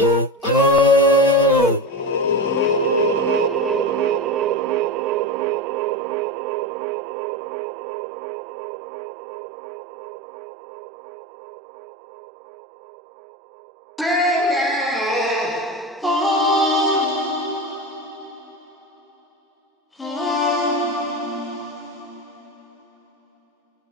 you.